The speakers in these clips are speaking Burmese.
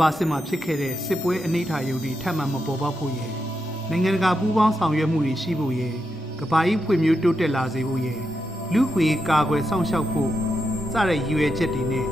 ဘာစစ်မှာဖြစ်ခဲ့တဲ့စစ်ပွဲအနိဋ္ဌာယုံတွေထပ်မံမပေါ်ပေါက်ဖို့ရယ်နိုင်ငံတကာပူးပေါင်းဆောင်ရွက်မှုတွေရှိဖို့ရယ်ကဘာကြီးဖွံ့ဖြိုးတိုးတက်လာစေဖို့ရယ်လူခွေကာကွယ်စောင့်ရှောက်ဖို့စတဲ့ရည်ရွယ်ချက်တွေနဲ့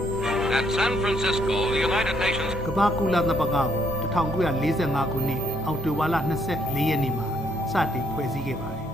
At San Francisco, the United Nations ကမ္ဘာကုလသမဂ္ဂကို1945ခုနှစ်အောက်တိုဘာလ24ရက်နေ့မှာစတင်ဖွဲ့စည်းခဲ့ပါတယ်။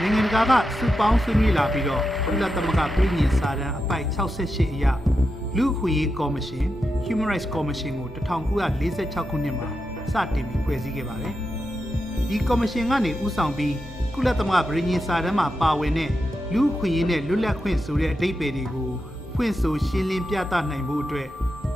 နိုင်ငံတကာကစုပေါင်းဆွေးနွေးလာပြီးတော့ကုလသမဂ္ဂပြည်ညင်စာတမ်းအပိုက်68အရ လူ့အခွင့်အရေးကော်မရှင် Human Rights Commission ကို1946ခုနှစ်မှာစတင်ပြီးဖွဲ့စည်းခဲ့ပါတယ်။ဒီကော်မရှင်ကနေဦးဆောင်ပြီးကုလသမဂ္ဂပြည်ညင်စာတမ်းမှာပါဝင်တဲ့လူ့အခွင့်အရေးနဲ့လွတ်လပ်ခွင့်ဆိုတဲ့အဓိပ္ပာယ်တွေကိုဖွင့်ဆိုရှင်းလင်းပြသနိုင်ဖို့အတွက်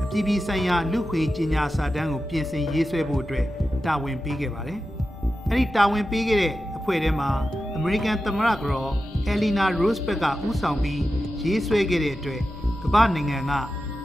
အပြည်ပြည်ဆိုင်ရာလူ့ခွင့်ကြီးညာစာတမ်းကိုပြင်ဆင်ရေးဆွဲဖို့အတွက်တာဝန်ပေးခဲ့ပါတယ်။အဲဒီတာဝန်ပေးခဲ့တဲ့အဖွဲ့ထဲမှာ American သမ္မတကတော် Elena Roosevelt ကဦးဆောင်ပြီးရေးဆွဲခဲ့တဲ့အတွက် ကမ္ဘာနိုင်ငံက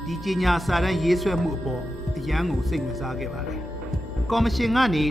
ဒီကြီးညာစာတမ်းရေးဆွဲမှုအပေါ်အရန်ကိုစိတ်ဝင်စားခဲ့ပါတယ်။ကော်မရှင်ကနေ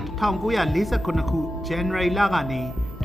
1948ခု January လကနေ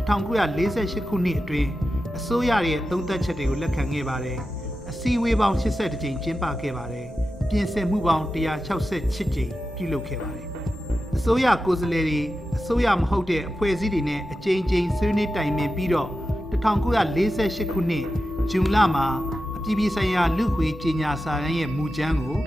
1948ခုနှစ်အတွင်းအစိုးရရဲ့သုံးသက်ချက်တွေကိုလက်ခံခဲ့ပါတယ်။အစည်းအဝေးပေါင်း82ကြိမ်ကျင်းပခဲ့ပါတယ်။ပြင်ဆင်မှုပေါင်း168ကြိမ်ပြုလုပ်ခဲ့ပါတယ်။အစိုးရကိုယ်စားလှယ်တွေအစိုးရမဟုတ်တဲ့အဖွဲ့အစည်းတွေနဲ့အကြိမ်ကြိမ်ဆွေးနွေးတိုင်ပင်ပြီးတော့1948ခုနှစ်ဇွန်လမှာအ ပြည်ပြည်ဆိုင်ရာလူ့ခွေကြီးညာစာတမ်းရဲ့မူကြမ်းကို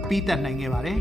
အပိသက်နိုင်ခဲ့ပါတယ်။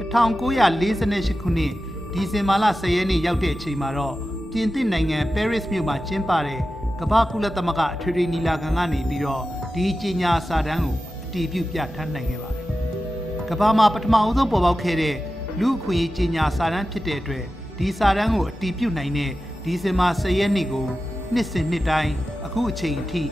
1948ခုနှစ်ဒီဇင်ဘာလ10ရက်နေ့ရောက်တဲ့အချိန်မှာတော့ပြင်သစ်နိုင်ငံပဲရစ်မြို့မှာကျင်းပတဲ့ကမ္ဘာကုလသမဂ္ဂအထွေထွေညီလာခံကနေပြီးတော့ဒီကြီးညာစာတမ်းကိုအတည်ပြုပြဋ္ဌာန်းနိုင်ခဲ့ပါတယ်။ကမ္ဘာမှာပထမအဆုံးပေါ်ပေါက်ခဲ့တဲ့လူ့အခွင့်အရေးကြီးညာစာတမ်းဖြစ်တဲ့အတွက်ဒီစာတမ်းကိုအတည်ပြုနိုင်တဲ့ဒီဇင်ဘာ10ရက်နေ့ကိုနှစ်စဉ်နှစ်တိုင်းအခုအချိန်အထိ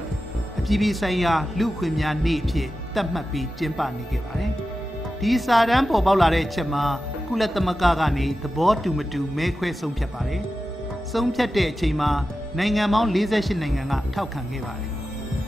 အပြည်ပြည်ဆိုင်ရာလူ့အခွင့်များနေ့အဖြစ်သတ်မှတ်ပြီးကျင်းပနေခဲ့ပါတယ်။ဒီစာတမ်းပေါ်ပေါက်လာတဲ့အချက်မှာကုလသမဂ္ဂကနေသဘောတူမတူမဲခွဲဆုံးဖြတ်ပါတယ်။ဆုံးဖြတ်တဲ့အချိန်မှာနိုင်ငံပေါင်း48နိုင်ငံကထောက်ခံခဲ့ပါတယ်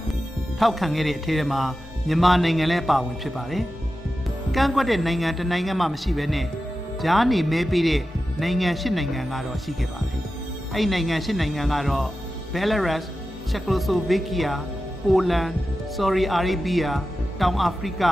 ။ထောက်ခံခဲ့တဲ့အထက်မှာမြန်မာနိုင်ငံလည်းပါဝင်ဖြစ်ပါတယ်။ကန့်ကွက်တဲ့နိုင်ငံတစ်နိုင်ငံမှမရှိဘဲနဲ့ဂျားနေမဲပေးတဲ့နိုင်ငံ၈နိုင်ငံကတော့ရှိခဲ့ပါတယ်။အဲ့ဒီနိုင်ငံ၈နိုင်ငံကတော့ Belarus, Czechoslovakia, Poland, Saudi Arabia, တောင်အာဖရိက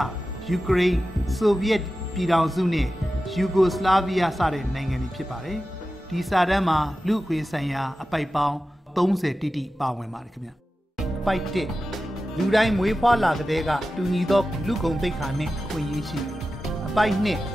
Ukraine, Soviet ပြည်ထောင်စုနဲ့ Yugoslavia စတဲ့နိုင်ငံတွေဖြစ်ပါတယ်။ဒီစာတမ်းမှာလူ့အခွင့်ဆိုင်ရာအပိုက်ပေါင်း30တိတိပါဝင်ပါတယ်ခင်ဗျ။အပိုက်1လူတိုင်းမွေးဖွားလာကတဲ့ကတူညီသောလူကုန်သိက္ခာနှင့်ခွင့်ရရှိအပိုက်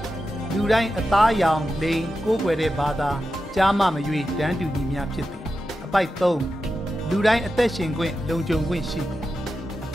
2လူတိုင်းအသားရောင်လိန်ကိုးကွယ်တဲ့ဘာသာကြားမမရွေတန်းတူညီများဖြစ်သည်အပိုက်3လူတိုင်းအသက်ရှင်ခွင့်လုံခြုံခွင့်ရှိသည်အ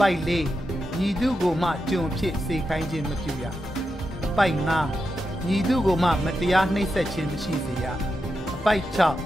ပိုက်4ညီသူကိုမှကျွန်ဖြစ်စေခိုင်းခြင်းမပြုရအပိုက်5ညီသူကိုမှမတရားနှိပ်စက်ခြင်းမရှိစေရအပိုက်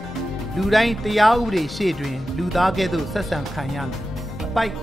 6လူတိုင်းတရားဥပဒေရှေ့တွင် လူသားကဲ့သို့ဆက်ဆံခံရမည်အပိုက်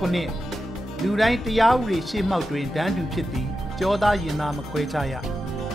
9လူတိုင်းတရားဥပဒေရှေ့မှောက်တွင်တန်းတူဖြစ်သည်ကြောသားရင်သားမခွဲခြားရ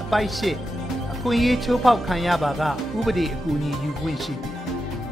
အပိုက်8အခွင့်အရေးချိုးဖောက်ခံရပါကဥပဒေအကူအညီယူခွင့်ရှိသည်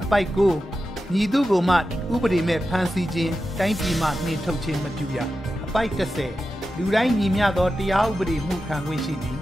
အပိုက်9 ညီသူကိုမှဥပဒေမဲ့ဖမ်းဆီးခြင်းတိုင်းပြည်မှနှင်ထုတ်ခြင်းမပြုရအပိုက်10လူတိုင်းညီမျှသောတရားဥပဒေမှုခံခွင့်ရှိသည်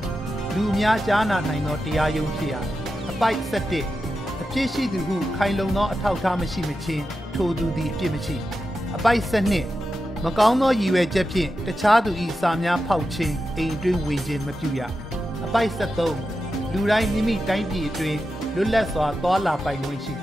လူများကြားနာနိုင်သောတရားရုံးဖြစ်ရအပိုက်7အပြစ်ရှိသူဟုခိုင်လုံသောအထောက်အထားမရှိမချင်းထိုသူသည်အပြစ်မရှိအပိုက်7မကောင်းသောရည်ရွယ်ချက်ဖြင့်တခြားသူ၏စာများဖောက်ခြင်းအိမ်အတွင်းဝင်ခြင်းမပြုရအပိုက်73လူတိုင်းမိမိတိုင်းပြည်အတွင်းလွတ်လပ်စွာသွားလာပိုင်ခွင့်ရှိ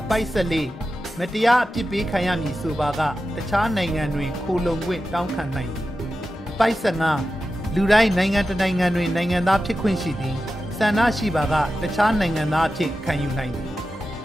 အပိုက်14 မတရားအပြစ်ပေးခံရမည်ဆိုပါကတခြားနိုင်ငံတွင်ခိုလုံခွင့်တောင်းခံနိုင်သည်အပိုက်15လူတိုင်းနိုင်ငံတစ်နိုင်ငံတွင်နိုင်ငံသားဖြစ်ခွင့်ရှိသည်ဆန္ဒရှိပါကတခြားနိုင်ငံသားအဖြစ်ခံယူနိုင်သည်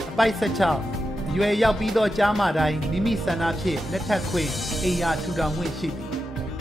အပိုက်16အရွယ်ရောက်ပြီးသောကြားမတိုင်းမိမိဆန္ဒဖြင့်လက်ထပ်ခွင့်အိမ်ယာထူထောင်ခွင့်ရှိသည်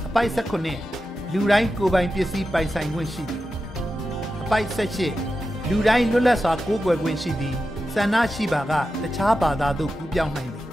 အပိုက်19လူတိုင်းကိုယ်ပိုင်ပစ္စည်းပိုင်ဆိုင်ခွင့်ရှိသည်အပိုက်18လူတိုင်းလွတ်လပ်စွာကိုးကွယ်ခွင့်ရှိသည် ဆန္ဒရှိပါကတခြားဘာသာသို့ကူးပြောင်းနိုင်သည်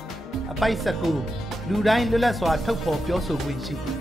အပိုက်19လူတိုင်းလွတ်လပ်စွာထုတ်ဖော်ပြောဆိုခွင့်ရှိသည်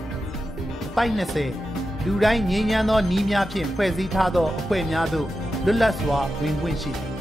အပိုက်20လူတိုင်းငြိမ်းချမ်းသောဤများဖြင့်ဖွဲ့စည်းထားသောအဖွဲ့များသို့လွတ်လပ်စွာဝင်ခွင့်ရှိသည်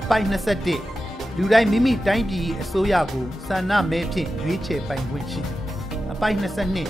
အပိုက်21လူတိုင်းမိမိတိုင်းပြည်အစိုးရကိုဆန္ဒမဲဖြင့်ရွေးချယ်ပိုင်ခွင့်ရှိသည်အပိုက်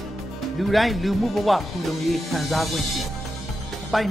22လူတိုင်းလူမှုဘဝဖူလုံရေးခံစားခွင့်ရှိသည်အပိုက်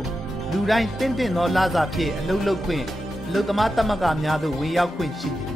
23လူတိုင်းတင့်တင့်သောလစာဖြင့်အလုပ်လုပ်ခွင့် အလုပ်သမားသမဂ္ဂများသို့ဝင်ရောက်ခွင့်ရှိသည်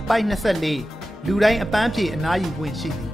အပိုက်24လူတိုင်းအပန်းဖြေအနားယူခွင့်ရှိသည်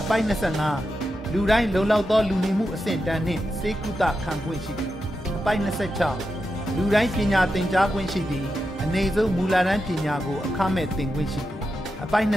အပိုက်25လူတိုင်းလုံလောက်သောလူနေမှုအဆင့်တန်းနှင့်စေကုသခံခွင့်ရှိသည်အပိုက်26လူတိုင်းပညာသင်ကြားခွင့်ရှိသည်အနေဆုံးမူလတန်းပညာကိုအခမဲ့သင်ခွင့်ရှိသည်အပိုက်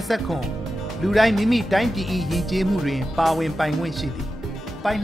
29လူတိုင်းမိမိတိုင်းပြည်၏ရည်ကြီးမှုတွင်ပါဝင်ပိုင်ခွင့်ရှိသည်အပိုက်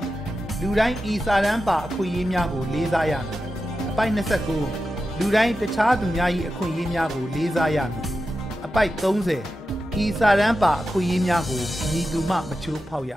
28လူတိုင်းဤစာတန်းပါအခွင့်အရေးများကိုလေးစားရမည်အပိုက်29 လူတိုင်းတခြားသူများ၏အခွင့်အရေးများကိုလေးစားရမည်အပိုက်30ဤစာတန်းပါအခွင့်အရေးများကိုညီသူမှမချိုးဖောက်ရ